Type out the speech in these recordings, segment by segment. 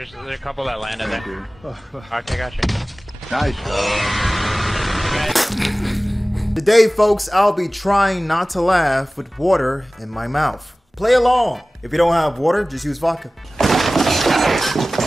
There's, there's a couple that landed there. Okay, gotcha. Nice. Today, folks, I'll be trying not to laugh with water in my mouth. Play along. If you don't have water, just use vodka.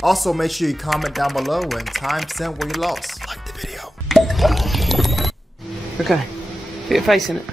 Also, make sure you comment down below and time sent where you lost. Like the video. Okay. Put your face in it.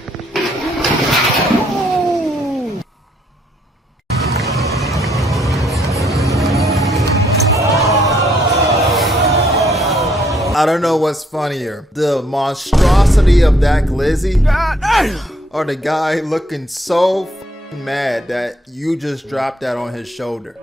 I don't know what's funnier. The monstrosity of that glizzy ah, or the guy looking so mad that you just dropped that on his shoulder.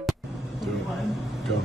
Go.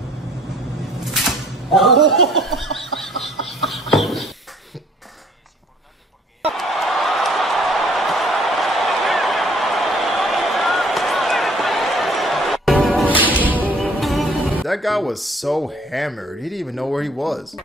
That guy was so hammered, he didn't even know where he was.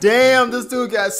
Damn, this dude got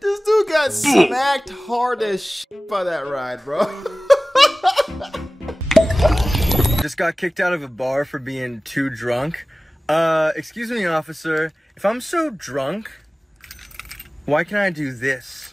This dude got smacked hard as shit by that ride, bro. Just got kicked out of a bar for being too drunk. Uh, excuse me, officer. If I'm so drunk, why can't I do this?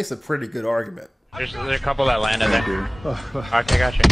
Makes a pretty good argument. There's, there's a couple that landed there. Okay, gotcha.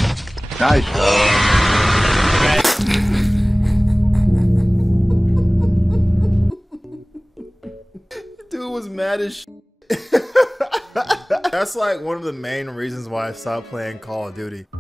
Nice. Dude was mad as shit. That's like one of the main reasons why I stopped playing Call of Duty.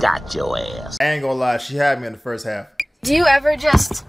Got your ass. I ain't gonna lie, she had me in the first half. Do you ever just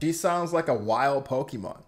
She sounds like a wild Pokemon.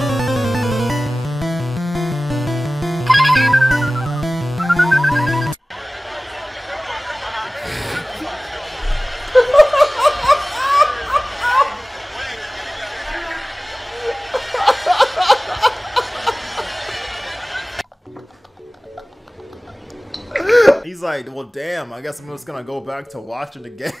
He's like, well, damn, I guess I'm just gonna go back to watching the game.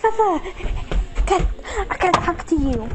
Papa, I gotta, I gotta talk to you.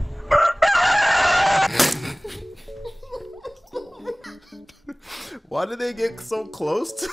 Why did they get so close to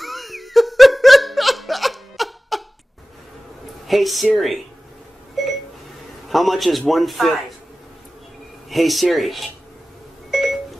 Hey Siri, how much is one fifth? Hey Siri,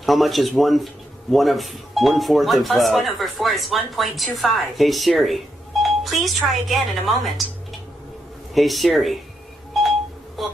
how much is one one of one fourth One of? plus one Uh, over four is 1.25. hey Siri, Please try again in a moment. hey Siri, 我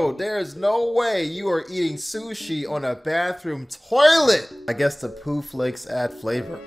Bro, there's no way you are eating sushi on a bathroom toilet. I guess the poo flakes add flavor.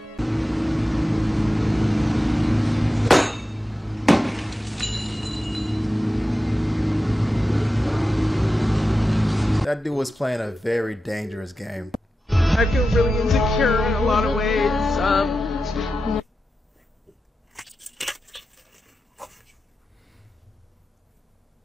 That dude was playing a very dangerous game. I feel really insecure in a lot of ways. Um,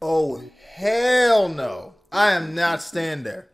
Oh, hell no. I am not staying there.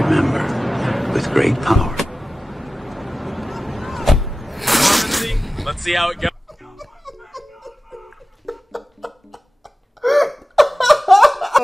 Remember, with great power. Let's see how it goes.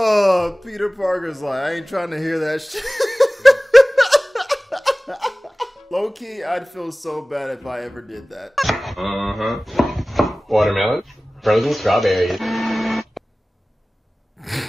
Oh, Peter Parker's like, I ain't trying to hear that shit. Low key, I'd feel so bad if I ever did that. Uh huh. Watermelon, frozen strawberries.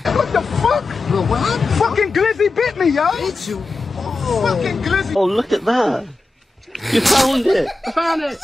What the fuck? Bro, what? Fucking glizzy bit me, yo. Bit you? Oh. Fucking glizzy. Oh, look at that. You found it. I found it.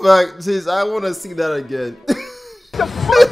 Go back, jeez. I want to see that again. the fuck?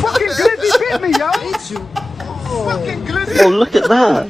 Fucking glizzy bit me, yo. It's you. Fucking glizzy. Oh, look at that.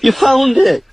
You found it.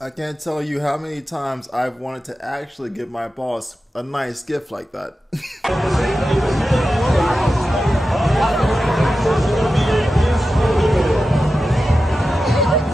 I can't tell you how many times I've wanted to actually give my boss a nice gift like that.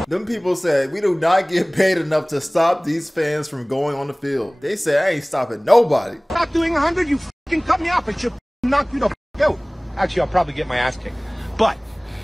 Them people said we do not get paid enough to stop these fans from going on the field. They said I ain't stopping nobody. Not doing 100, you fucking cut me off. I should knock you the fuck out. Actually, I'll probably get my ass kicked. But.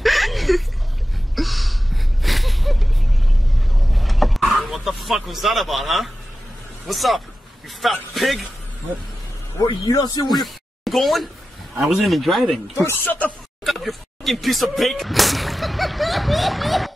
What the fuck was that about, huh? What's up, you fat pig? What? What? You don't see where you're going? I wasn't even driving. Don't shut the fuck up, you fucking piece of bacon.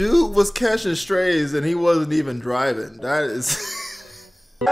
Dude was catching strays and he wasn't even driving. That is. I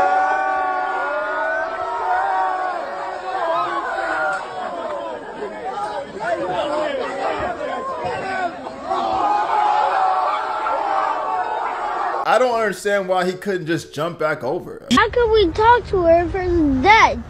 don't understand why he couldn't just jump back over. How could we talk to her if she's dead?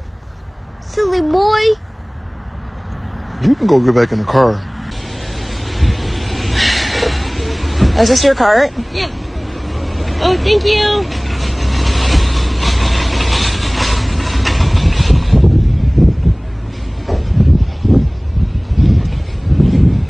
Silly boy. You can go get back in the car. Is this your cart? Yeah. Oh, thank you.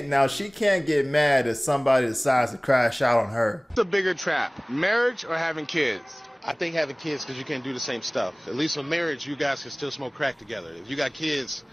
Now she can't get mad if somebody decides to crash out on her. What's a bigger trap, marriage or having kids? I think having kids because you can't do the same stuff. At least with marriage, you guys can still smoke crack together. If you got kids,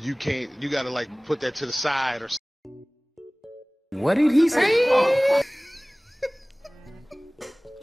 you can't. You got to like put that to the side or. What did he say?